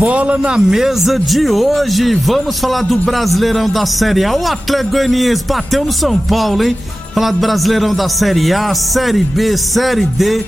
Bola na Mesa de hoje, vamos falar do Brasileirão da Série A. O Atlético Goianiense bateu no São Paulo, hein? Falar do Brasileirão da Série A, Série B, Série D.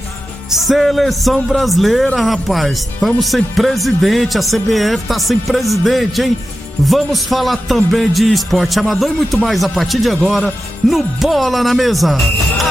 Seleção brasileira, rapaz. Estamos sem presidente, a CBF tá sem presidente, hein? Vamos falar também de esporte amador e muito mais a partir de agora no Bola na Mesa.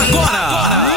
Agora!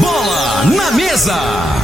Bola na mesa!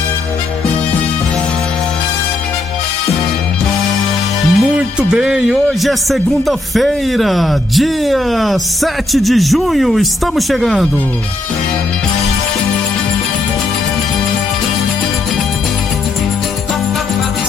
Muito bem, hoje é segunda-feira, dia 7 de junho, estamos chegando.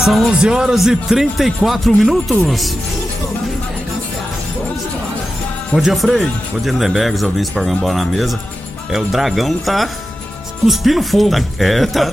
São 11 horas e 34 minutos. Bom dia, Frei. Bom dia, Lindenberg, os ouvintes programa Bola na Mesa. É, o Dragão tá. Cuspindo fogo. tá é, tá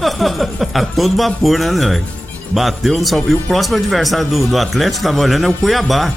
a todo vapor, né, velho? Bateu no São E o próximo adversário do, do Atlético, tava olhando, é o Cuiabá.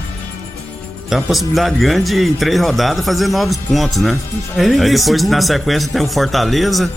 Tem uma possibilidade grande de, em três rodadas, fazer nove pontos, né? Aí Aí depois, segura. na sequência, tem o Fortaleza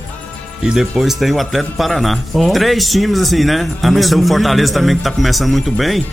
e depois tem o Atlético Paraná. Ó. Três times, assim, né? A não ser o Fortaleza nível, também, é. que tá começando muito bem.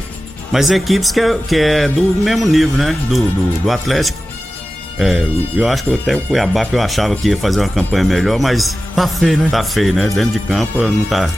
Mas equipes que é, que é do mesmo nível, né? Do, do, do Atlético. É, eu acho que até o Cuiabá que eu achava que ia fazer uma campanha melhor, mas Tá feio, né? tá feio, né? Dentro de campo não tá,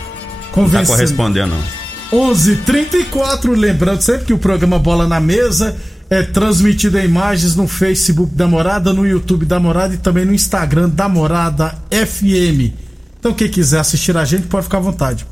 não tá Convencendo. correspondendo, não. 11:34 lembrando sempre que o programa Bola na Mesa é transmitido em imagens no Facebook da Morada, no YouTube da Morada e também no Instagram da Morada FM. Então quem quiser assistir a gente pode ficar à vontade.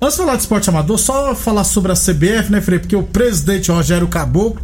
Antes de falar de esporte amador, só falar sobre a CBF, né, Frei? Porque o presidente Rogério Caboclo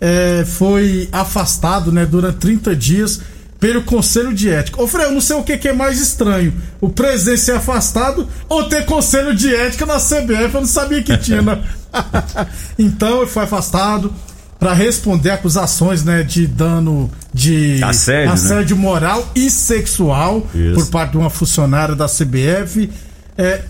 é, foi afastado, né, durante 30 dias pelo Conselho de Ética. Ô, Frei, eu não sei o que, que é mais estranho: o presidente ser afastado ou ter Conselho de Ética na CBF. Eu não sabia que tinha, né? então, ele foi afastado para responder acusações, né, de dano de Assédio, né? assédio moral e sexual Isso. por parte de uma funcionária da CBF. É,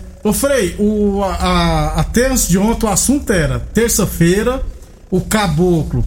ô Frei, o, a, a, até antes de ontem o assunto era terça-feira, o Caboclo,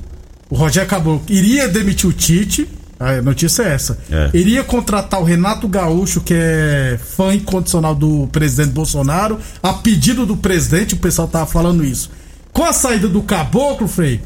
o Rogério Caboclo, iria demitir o Tite. A notícia é essa. É. Iria contratar o Renato Gaúcho, que é fã incondicional do presidente Bolsonaro, a pedido do presidente, o pessoal tava falando isso. Com a saída do Caboclo, Frei,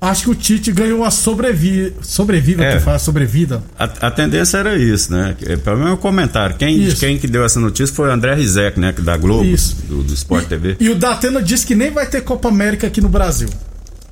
acho que o Tite ganhou uma sobrevi... sobrevida, É. que fala sobrevida. A, a tendência era isso, né? É, Pelo menos um comentário. Quem, Isso. quem que deu essa notícia foi o André Rizek, né? que Da Globo, do, do Sport TV. E o Datena disse que nem vai ter Copa América aqui no Brasil.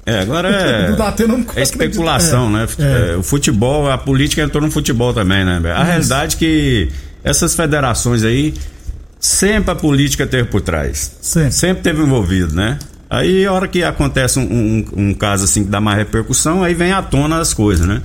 É, agora é. Não É especulação, né? É, é. O futebol, a política entrou no futebol também, né? A realidade é que essas federações aí, sempre a política teve por trás. Sempre. Sempre teve envolvido, né? Aí, a hora que acontece um, um- um caso assim que dá mais repercussão, aí vem à tona as coisas, né?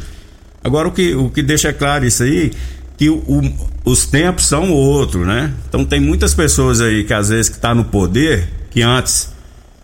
Agora, o que, o que deixa claro isso aí, que o- o- os tempos são outros, né? Então, tem muitas pessoas aí que às vezes que tá no poder, que antes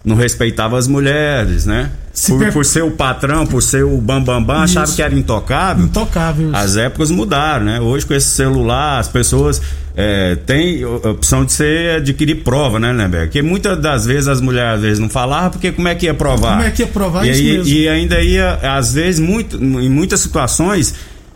não respeitava as mulheres, né? Por, per- por ser o patrão, por ser o bambambam, bam, bam, achava que era intocável. Intocável. isso. As épocas mudaram, né? Hoje com esse celular, as pessoas é, têm a opção de ser adquirir prova, né, Lemberg? Porque muitas das vezes as mulheres às vezes não falavam, porque como é que ia provar? Como é que ia provar e, isso mesmo? e ainda ia, às vezes, muito, em muitas situações,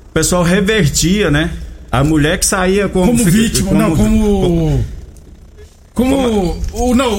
o pessoal revertia, né? A mulher que saía como, Como vítima, não, como. Como. O, não,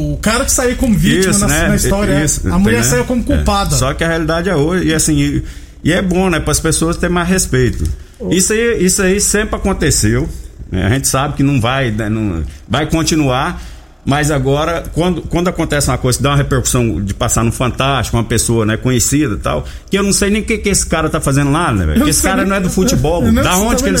o cara que saiu como vítima Isso, na, né? na história. é. Isso, a mulher tem, né? saiu como culpada. É. Só que a realidade é hoje, e assim, e, e é bom, né, para as pessoas terem mais respeito. Isso aí, isso aí sempre aconteceu. né? A gente sabe que não vai, né, não- vai continuar. Mas agora, quando, quando acontece uma coisa que dá uma repercussão de passar no Fantástico, uma pessoa né, conhecida e tal, que eu não sei nem o que, que esse cara tá fazendo lá, né, velho? Esse cara nem- não é do futebol. Da onde que ele é,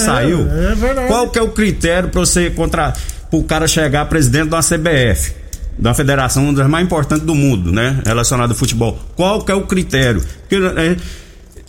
saiu? é verdade. Qual que é o critério para você contra o cara chegar presidente de uma CBF? Da federação, uma das mais importantes do mundo, né? Relacionada ao futebol. Qual que é o critério? Porque, é,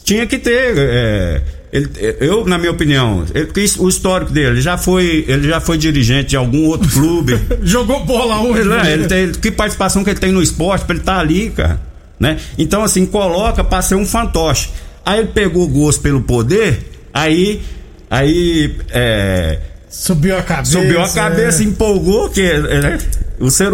tinha que ter. é, ele- eu, na minha opinião, ele- o histórico dele, ele já foi, ele já foi dirigente de algum outro clube. Jogou bola onde? Ele, é, ele tem, que participação que ele tem no esporte pra ele estar ali, cara. Né? Então, assim, coloca pra ser um fantoche. Aí ele pegou gosto pelo poder, aí. Aí. é, Subiu a cabeça. subiu a cabeça, é. empolgou, que né? o ser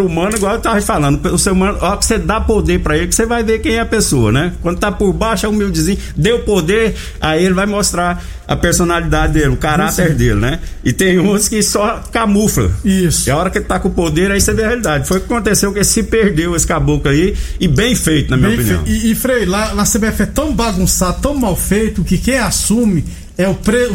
humano, igual eu tava falando, o ser humano, ó, que você dá poder pra ele, que você vai ver quem é a pessoa, né? Quando tá por baixo, é humildezinho, deu poder, aí ele vai mostrar a personalidade dele, o caráter Isso. dele, né? E tem uns que só camufla. Isso. E a hora que ele tá com o poder, aí você vê a realidade. Foi o que aconteceu, que se perdeu esse caboclo aí, e bem feito, na minha Bem opinião. E, e Frei, lá na CBF é tão bagunçado, tão mal feito, que quem assume é o, pre- o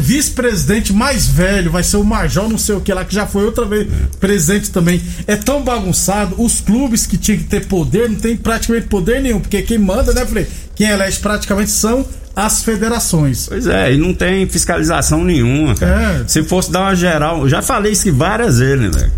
vice-presidente mais velho, vai ser o Major, não sei o que lá, que já foi outra vez presidente também. É tão bagunçado, os clubes que tinham que ter poder não tem praticamente poder nenhum, porque quem manda, né, Frei? Quem elege praticamente são as federações. Pois é, e não tem fiscalização nenhuma, cara. É. Se fosse dar uma geral, eu já falei isso várias vezes, né?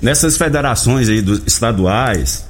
Nessas federações aí dos estaduais,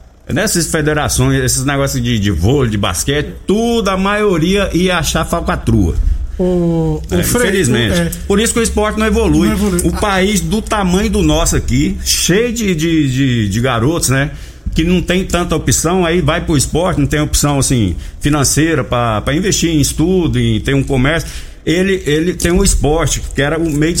nessas federações, esses negócios de, de vôlei, de basquete, tudo, a maioria ia achar falcatrua. O, o É, infelizmente. o- é, Por isso que o esporte não evolui. Não evolui. O país do tamanho do nosso aqui, cheio de, de, de, de garotos, né? Que não tem tanta opção, aí vai pro esporte, não tem opção assim financeira para investir em estudo, em ter um comércio. Ele, ele tem um esporte, que era o meio de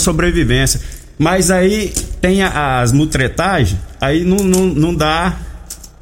sobrevivência. Mas aí tem as mutretagens, aí não, não, não dá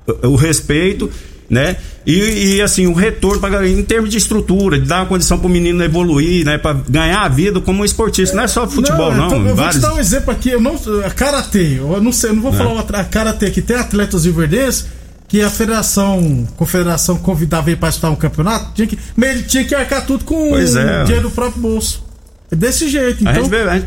o o respeito, né? E, e, assim, o retorno pra, em termos de estrutura, de dar uma condição pro menino evoluir, né? Pra ganhar a vida como um esportista. Não é só futebol, não. então, eu vou vários- te dar um exemplo aqui. Eu não, a Karatê, eu não sei, eu não vou falar outra. A Karatê que tem atletas riverdenses que a federação, confederação convidava ele para disputar um campeonato, tinha que, mas ele tinha que arcar tudo com é. o dinheiro do próprio bolso. É desse jeito, A, então. gente vê- a gente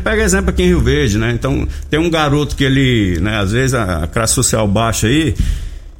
pega exemplo aqui em Rio Verde, né? Então, tem um garoto que ele, né, às vezes a, a classe social baixa aí,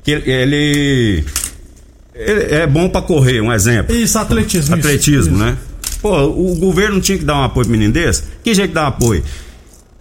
que ele, ele é bom pra correr, um exemplo. Isso, atletismo. isso, Atletismo, isso. né? Pô, o governo tinha que dar um apoio pro menino desse? Que jeito dá um apoio?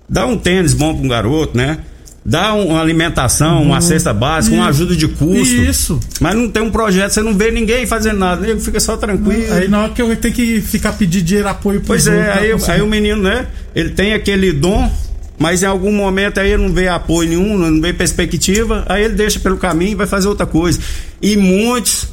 Dá um tênis bom pra um garoto, né? Dá um- uma alimentação, uma cesta básica, uma Isso. ajuda de custo. Isso. Mas não tem um projeto, você não vê ninguém fazendo nada, ele fica só tranquilo. Aí na hora que eu tenho que ficar pedindo dinheiro, apoio pros Pois é, outros, aí, conseguir. aí o menino, né? Ele tem aquele dom, mas em algum momento aí ele não vê apoio nenhum, não vê perspectiva, aí ele deixa pelo caminho e vai fazer outra coisa. E muitos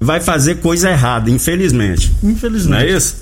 vai fazer coisa errada, infelizmente. Infelizmente. Não é isso?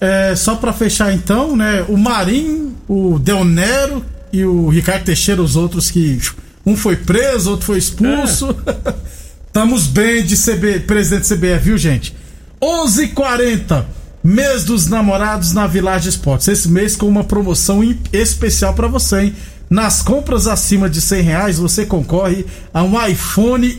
É, só pra fechar então, né? O Marinho, o Deonero e o Ricardo Teixeira, os outros que. Um foi preso, outro foi expulso. Estamos bem de CB, presidente CBF, viu, gente? 11:40 mês dos namorados na Village Esportes. Esse mês com uma promoção especial pra você, hein? Nas compras acima de 100 reais, você concorre a um iPhone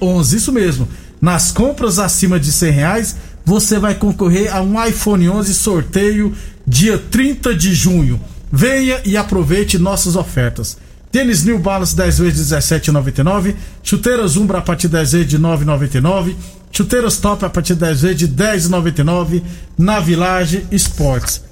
11. Isso mesmo. Nas compras acima de 100 reais, você vai concorrer a um iPhone 11 sorteio dia 30 de junho. Venha e aproveite nossas ofertas. Tênis New Balance 10 vezes 17,99. Chuteiras Umbra a partir de 10 vezes de 9,99. Chuteiras Top a partir de 10 vezes de 10,99 na Village Esportes.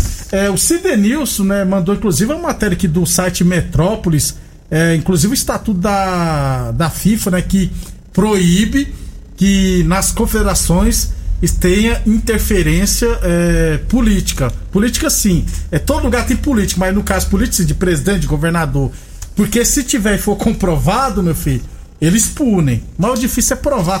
É, o Cidenilson, né, mandou inclusive uma matéria aqui do site Metrópolis, é, inclusive o estatuto da, da FIFA, né, que proíbe que nas confederações tenha interferência é, política. Política sim, é todo lugar tem política, mas no caso política de presidente, de governador. Porque se tiver e for comprovado, meu filho, eles punem. Mas o difícil é provar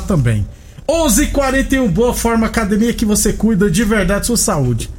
também. 11:41 boa forma academia que você cuida de verdade sua saúde.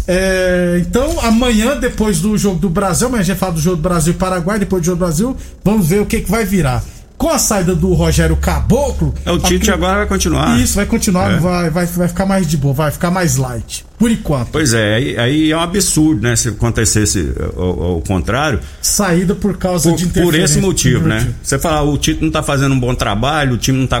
É, então, amanhã, depois do jogo do Brasil, amanhã a gente fala do jogo do Brasil e Paraguai, depois do jogo do Brasil, vamos ver o que, que vai virar. Com a saída do Rogério Caboclo. É, o Tite a- agora vai continuar. Isso, vai continuar, É. vai, vai, vai ficar mais de boa, vai ficar mais light. Por enquanto. Pois é, aí, aí é um absurdo, né? Se acontecesse ao, ao contrário, Saída por causa por, de por esse motivo, Por né? Você falar, o Tite não tá fazendo um bom trabalho, o time não tá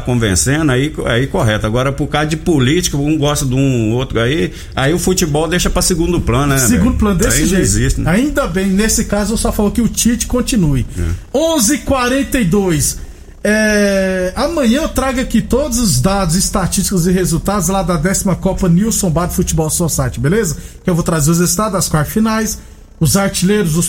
convencendo, aí, aí correto. Agora, por causa de política, um gosta de um, outro aí, aí o futebol deixa pra segundo plano, né? Segundo plano desse aí jeito. Existe, né? Ainda bem, nesse caso eu só falo que o Tite continue. É. 11:42. É, amanhã eu trago aqui todos os dados, estatísticas e resultados lá da décima Copa Nilson Bar Futebol Society, beleza? Que eu vou trazer os resultados das quartas finais, os artilheiros dos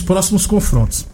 próximos confrontos.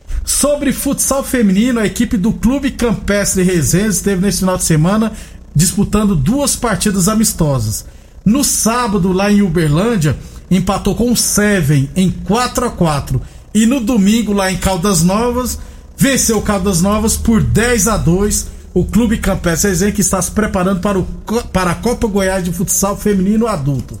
Sobre futsal feminino, a equipe do Clube Campestre Resenha esteve nesse final de semana disputando duas partidas amistosas. No sábado, lá em Uberlândia, empatou com o Seven em 4 a 4 E no domingo, lá em Caldas Novas, venceu Caldas Novas por 10 a 2 O Clube Campestre Resenha que está se preparando para, o, para a Copa Goiás de Futsal Feminino Adulto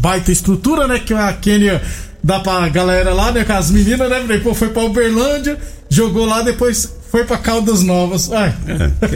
baita estrutura, né? Que a Kênia dá pra galera lá, né? Com as meninas, né? Depois foi pra Uberlândia, jogou lá, depois foi pra Caldas Novas. É,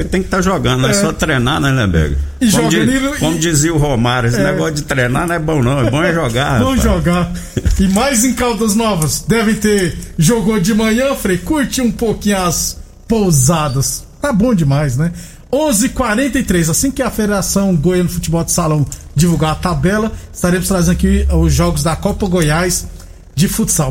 tem que estar jogando, não é. É. só treinar, né, Leberg? E como, joga diz- no- como e- dizia o Romário, esse É. negócio de treinar não é bom, não. É bom é jogar. rapaz. jogar. E mais em Caldas Novas, devem ter. Jogou de manhã, Frei, curte um pouquinho as pousadas. Tá bom demais, né? 11:43 assim que a Federação Goiana de Futebol de Salão divulgar a tabela, estaremos trazendo aqui os jogos da Copa Goiás de futsal,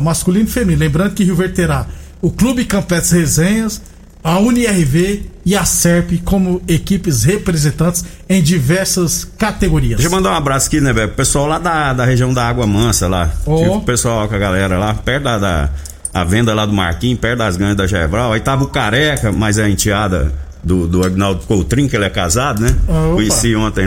masculino e feminino. Lembrando que Rio Verde terá o Clube Campestre Resenhas, a UniRV e a SERP como equipes representantes em diversas categorias. Deixa eu mandar um abraço aqui, né, velho? O pessoal lá da, da região da Água Mansa lá. Tive o pessoal com a galera lá, perto da, da a venda lá do Marquinhos, perto das ganhas da Gebral. Aí tava o Careca, mas é a enteada do, do Agnaldo Coutrinho, que ele é casado, né? Opa. Conheci ontem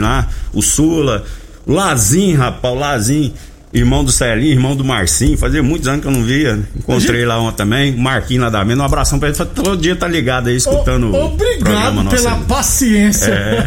lá. O Sula, o Lazinho, rapaz, o Lazinho. Irmão do Celinho, irmão do Marcinho, fazia muitos anos que eu não via. Encontrei lá ontem também, o Marquinho lá da Mena. Um abração pra ele. Todo dia tá ligado aí, escutando O- o programa Obrigado nosso. pela paciência. É.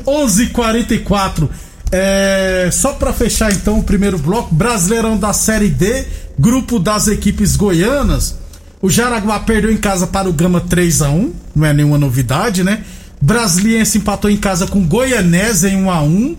11:44. É, só pra fechar então o primeiro bloco, Brasileirão da Série D, grupo das equipes goianas. O Jaraguá perdeu em casa para o Gama 3 a 1, não é nenhuma novidade, né? Brasiliense empatou em casa com Goianese em 1 a 1.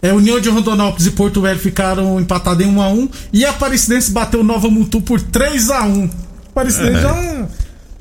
É, União de Rondonópolis e Porto Velho ficaram empatados em 1 a 1 e a Aparecidense bateu Nova Mutu por 3 a 1. Aparecidense já É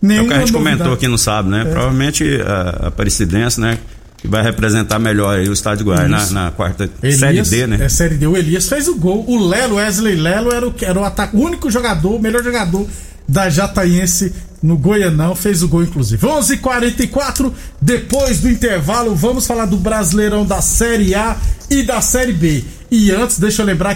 nenhuma o que a gente novidade. comentou aqui no sábado, É. né? Provavelmente a, a Aparecidense, né? Que vai representar melhor aí o Estádio Goiás na, na quarta Elias, Série D, né? É Série D. O Elias fez o gol. O Lelo, Wesley Lelo, era o, era o, ataque, o único jogador, o melhor jogador da Jataiense no Goianão. Fez o gol, inclusive. 11:44 h 44 depois do intervalo, vamos falar do Brasileirão da Série A e da Série B. E antes, deixa eu lembrar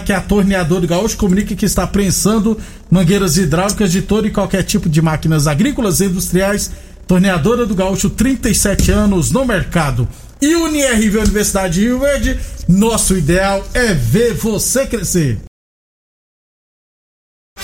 que a Torneadora do Gaúcho comunica que está prensando mangueiras hidráulicas de todo e qualquer tipo de máquinas agrícolas e industriais. Torneadora do Gaúcho, 37 anos no mercado. E UniRV Universidade de Rio Verde, nosso ideal é ver você crescer.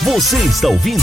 Você está ouvindo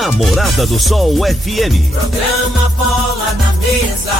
Namorada do Sol FM. Programa Bola na Mesa,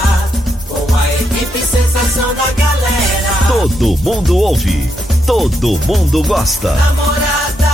com a equipe sensação da galera. Todo mundo ouve, todo mundo gosta. Namorada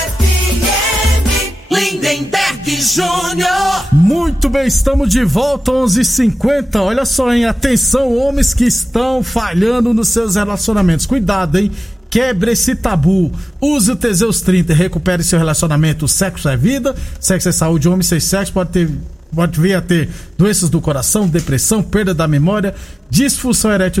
FM, Lindenberg Júnior. Muito bem, estamos de volta 11:50. Olha só, hein? Atenção, homens que estão falhando nos seus relacionamentos. Cuidado, hein? Quebre esse tabu. Use o Teseus 30 e recupere seu relacionamento. Sexo é vida, sexo é saúde. Homem sem sexo pode ter. Pode vir a ter doenças do coração, depressão, perda da memória, disfunção erétil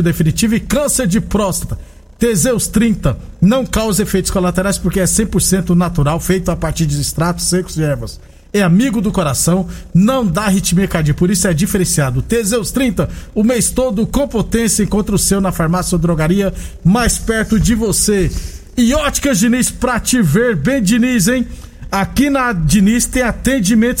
definitiva e câncer de próstata. Teseus 30 não causa efeitos colaterais porque é 100% natural, feito a partir de extratos secos de ervas. É amigo do coração, não dá arritmia cardíaca, por isso é diferenciado. Teseus 30, o mês todo com potência, encontra o seu na farmácia ou drogaria mais perto de você. E óticas Diniz pra te ver bem, Diniz, hein? Aqui na Diniz tem atendimento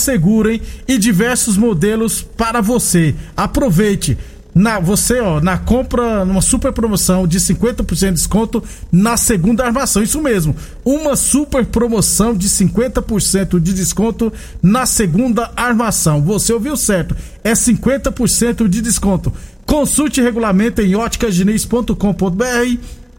seguro, hein? E diversos modelos para você. Aproveite! Na você, ó, na compra, numa super promoção de 50% de desconto na segunda armação. Isso mesmo, uma super promoção de 50% de desconto na segunda armação. Você ouviu certo? É 50% de desconto. Consulte regulamento em óticasdiniz.com.br.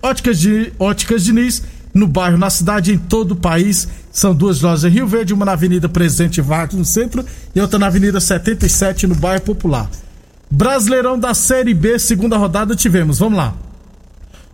Óticas, de, Óticas Diniz, no bairro, na cidade, em todo o país. São duas lojas em Rio Verde, uma na Avenida Presidente Vargas, no centro, e outra na Avenida 77, no bairro Popular. Brasileirão da Série B, segunda rodada, tivemos. Vamos lá.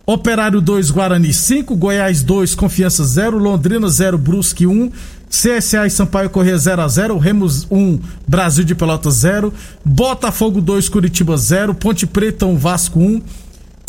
Operário 2, Guarani 5, Goiás 2, Confiança 0, Londrina 0, Brusque 1, CSA e Sampaio Corrêa 0 a 0, Remos 1, Brasil de Pelotas 0, Botafogo 2, Curitiba 0, Ponte Preta 1, Vasco 1,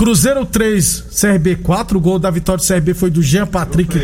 Cruzeiro 3, CRB 4, o gol da vitória do CRB foi do Jean Patrick.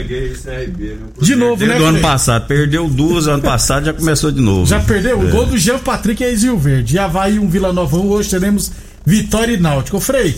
De novo, né, Do ano passado, perdeu duas ano passado, já começou de novo. Já perdeu? O gol do Jean Patrick é Rio Verde. E Havaí, um Vila Nova 1. Hoje teremos Vitória e Náutico. Frei,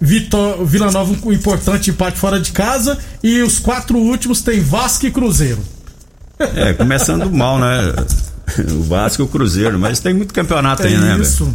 Vitó Vila Nova um importante empate fora de casa. E os quatro últimos tem Vasco e Cruzeiro. É, começando mal, né? O Vasco e o Cruzeiro, mas tem muito campeonato aí, né, É isso.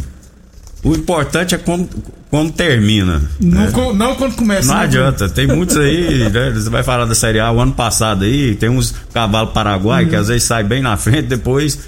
O importante é como, como termina. Não, né? co- não quando começa. Não né, adianta, tem muitos aí, né? Você vai falar da Série A o ano passado aí, tem uns cavalos paraguai que às vezes sai bem na frente, depois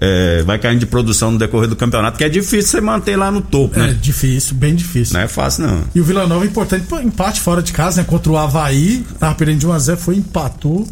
é, vai caindo de produção no decorrer do campeonato, que é difícil você manter lá no topo, É né? difícil, bem difícil. Não é fácil, não. E o Vila Nova é importante empate fora de casa, né? Contra o Havaí. Tava perdendo de 1x0, foi empatou.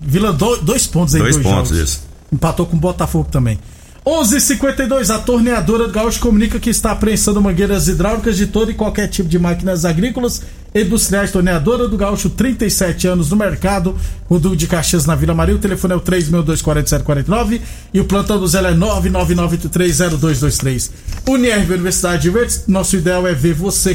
Vila, do- dois pontos aí, Dois dois, pontos, jogos. isso. Empatou com o Botafogo também. 11:52 a torneadora do Gaúcho comunica que está apreensando mangueiras hidráulicas de todo e qualquer tipo de máquinas agrícolas industriais. Torneadora do Gaúcho, 37 anos no mercado. Duque de Caxias na Vila Maria. O telefone é o 3624749 e o plantão do Zé é 999830223. Unirv Universidade de Verdes, nosso ideal é ver você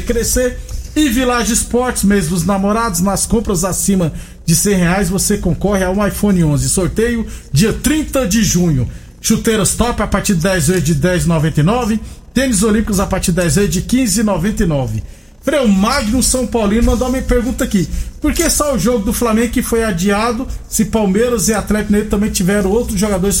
crescer. E Village Esportes, mês dos namorados, nas compras acima de 100 reais você concorre a um iPhone 11. Sorteio dia 30 de junho. Chuteiras top a partir de 10 vezes de 10,99. Tênis olímpicos a partir de 10 vezes de 15,99. Freu Magno São Paulino mandou uma pergunta aqui. Por que só o jogo do Flamengo que foi adiado se Palmeiras e Atlético Mineiro também tiveram outros jogadores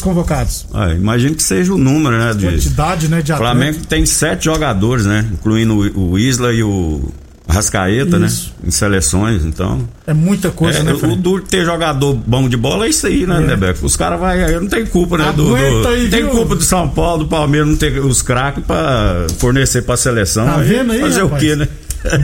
convocados? Ah, imagino que seja o número, né? De... Quantidade, né, de O Flamengo tem sete jogadores, né? Incluindo o Isla e o Rascaeta, Isso. né? Em seleções, então. É muita coisa, É, né, o duro ter jogador bom de bola é isso aí, né, Nebeco? Os caras vai, aí não tem culpa, né? Do, do- aí, tem viu? culpa do São Paulo, do Palmeiras não ter os craques pra fornecer pra seleção. Tá vendo aí, Fazer rapaz? o quê, né?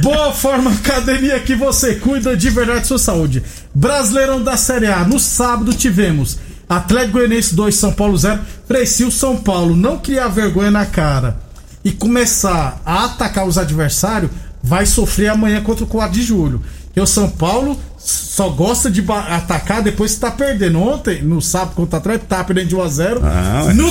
Boa Forma Academia que você cuida de verdade sua saúde. Brasileirão da Série A. No sábado tivemos Atlético Goianiense 2, São Paulo 0. Frei, se o São Paulo não criar vergonha na cara e começar a atacar os adversários, vai sofrer amanhã contra o 4 de julho. Porque o São Paulo só gosta de atacar depois que tá perdendo. Ontem, no sábado contra o Atlético, tá perdendo de 1 a 0 Ah. No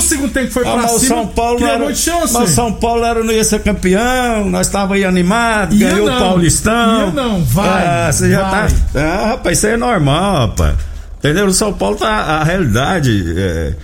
segundo tempo foi Ah, pra cima. São Paulo criou era, chance. mas o São Paulo era, não ia ser campeão, nós estávamos aí animados, Ia ganhou não, o Paulistão. ia não, vai, Ah, você já vai. tá. Ah, rapaz, isso aí é normal, rapaz. Entendeu? O São Paulo tá. A realidade é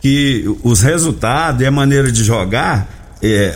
que os resultados e a maneira de jogar. É,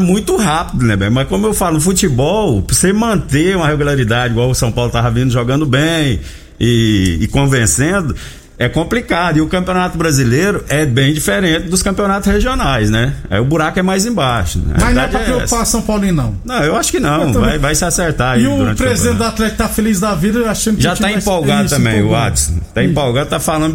muito rápido, né, velho? Mas como eu falo, futebol, pra você manter uma regularidade, igual o São Paulo tava vindo jogando bem e, e convencendo, é complicado. E o campeonato brasileiro é bem diferente dos campeonatos regionais, né? Aí o buraco é mais embaixo. né? A Mas não é pra é preocupar essa. São Paulino, não. Não, eu acho que não. Vai, vai se acertar aí. E o presidente do campeonato. Atlético tá feliz da vida, achando que Já o tá empolgado Isso, também, o empolgado. Adson. Tá empolgado, tá falando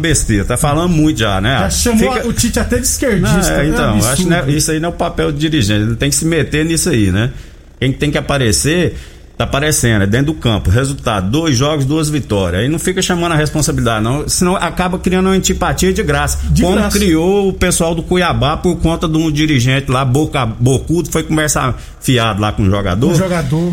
besteira. Tá falando muito já, né? Já chamou Fica- o Tite até de Não, esquerdista. é, então, absurdo. acho que não é- isso aí não é o papel do dirigente. Ele tem que se meter nisso aí, né? Quem tem que aparecer, tá aparecendo, é dentro do campo. Resultado: dois jogos, duas vitórias. Aí não fica chamando a responsabilidade, não. Senão acaba criando uma antipatia de graça. De como graça. criou o pessoal do Cuiabá por conta de um dirigente lá, boca, bocudo, foi conversar fiado lá com o jogador. O jogador.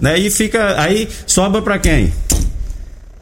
Né? E fica. Aí sobra pra quem?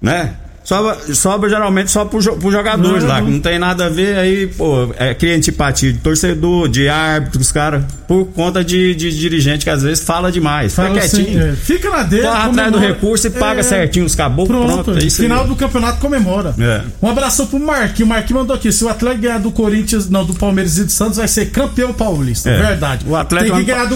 Né? Sobra, sobra geralmente só pro, jo- pros jogadores Não, lá, não. que não tem nada a ver, aí, pô, é, cria antipatia de torcedor, de árbitro, os caras, por conta de, de dirigente que às vezes fala demais. Fica Fala assim, quietinho. é, fica na dele. Corre atrás do recurso e paga É, certinho os caboclos, Pronto, pronto, é final aí. do campeonato comemora. É. Um abração pro Marquinhos. O Marquinhos mandou aqui: se o Atlético ganhar do Corinthians, não, do Palmeiras e do Santos, vai ser campeão paulista. É. Verdade. O Atlético Tem que ganhar do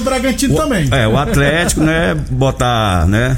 Bragantino também. É, o Atlético, né, botar, né,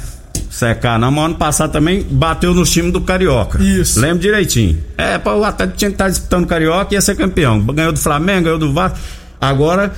secar não, mas ano passado também bateu nos times do Carioca. Isso. Lembro direitinho. É, pô, o Atlético tinha que estar disputando o Carioca e ia ser campeão. Ganhou do Flamengo, ganhou do Vasco. Agora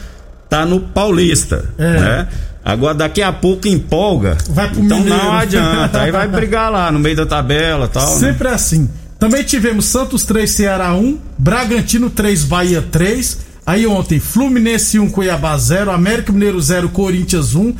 tá no Paulista, É. né? Agora daqui a pouco empolga. Vai pro então Mineiro. não adianta. Aí vai brigar lá no meio da tabela, tal. né? Sempre assim. Também tivemos Santos 3, Ceará 1, Bragantino 3, Bahia 3. Aí ontem, Fluminense 1, Cuiabá 0, América Mineiro 0, Corinthians 1.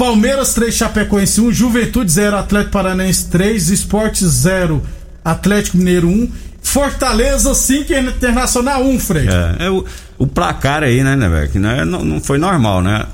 Palmeiras 3, Chapecoense 1, Juventude 0, Atlético Paranaense 3, Esporte 0, Atlético Mineiro 1. Fortaleza 5, Internacional 1, Frei. É, é o, o placar aí, né, né, velho? Que não, é- não, não foi normal, né?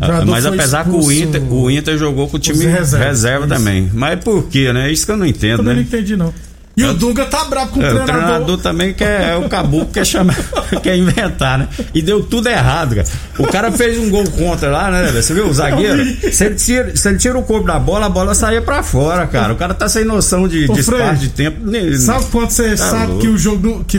jogador Mas apesar que o Inter, o Inter jogou com o time reserva, isso. também. Mas por quê, né? Isso que eu não entendo, Também não né? entendi, não. E o Dunga tá bravo com o É, o treinador. treinador também quer, é o caboclo quer chamar, quer inventar, né? E deu tudo errado, cara. O cara fez um gol contra lá, né? Você viu o zagueiro? Se ele, tira, se ele tira o corpo da bola, a bola saía pra fora, cara. O cara tá sem noção de, Ô, de Fred, espaço, de tempo. Sabe quando você sabe louco. que o jogo que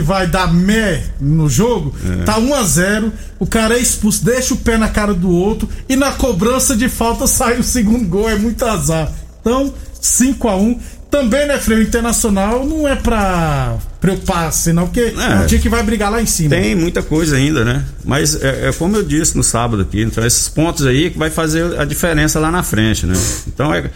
vai dar mé no jogo? É. Tá 1 a 0 o cara é expulso, deixa o pé na cara do outro e na cobrança de falta sai o segundo gol, é muito azar. Então, 5 a 1 Também, né, Freio Internacional não é pra preocupar, senão, porque é, um time que vai brigar lá em cima. Tem muita coisa ainda, né? Mas é, é como eu disse no sábado aqui, então esses pontos aí que vai fazer a diferença lá na frente, né? Então é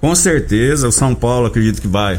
com certeza o São Paulo acredito que vai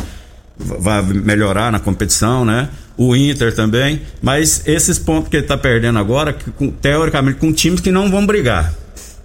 vai melhorar na competição, né? O Inter também, mas esses pontos que ele tá perdendo agora, que, com- teoricamente com times que não vão brigar.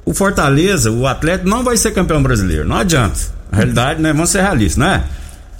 O Fortaleza, o Atlético não vai ser campeão brasileiro, não adianta. A realidade, né? Vamos ser realistas, né?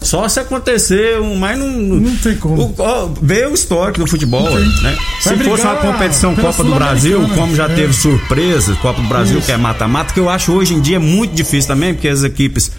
Só se acontecer um, mas não. Não tem como. O, vê o histórico do futebol, né? Se fosse uma competição Copa do Brasil, como já é. teve surpresa, Copa do Brasil Isso. que é mata-mata, que eu acho hoje em dia muito difícil também, porque as equipes,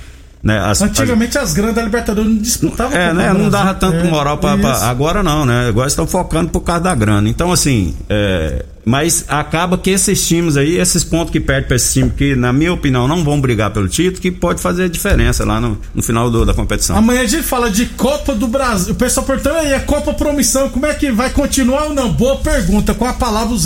né, as, Antigamente as grandes da Libertadores não disputavam. é, né? Não dava tanto É, moral isso. Agora não, né? Agora estão focando por causa da grana. Então, assim, é, mas acaba que esses times aí, esses pontos que perde pra esses times que, na minha opinião, não vão brigar pelo título, que pode fazer diferença lá no, no final do- da competição. Amanhã a gente fala de Copa do Brasil. O pessoal perguntando aí, a Copa Promissão, como é que vai continuar ou não? Boa pergunta. Com a palavra os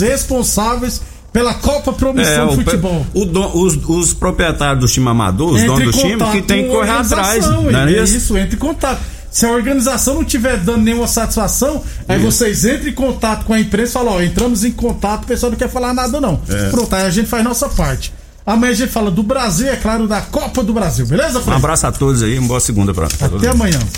responsáveis pela Copa Promissão de É, o Futebol. o don- os, os proprietários do time amador, os Entre donos do time, que tem que a correr atrás. é é isso? isso, entre em contato. Se a organização não tiver dando nenhuma satisfação, aí vocês entrem em contato com a imprensa e falam, ó, entramos em contato, o pessoal não quer falar nada não. É. Pronto, aí a gente faz nossa parte. Amanhã a gente fala do Brasil, é claro, da Copa do Brasil, beleza, Um Fred? abraço a todos aí, uma boa segunda pra, pra todos. Até amanhã.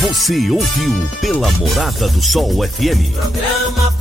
Você ouviu pela Morada do Sol FM. Programa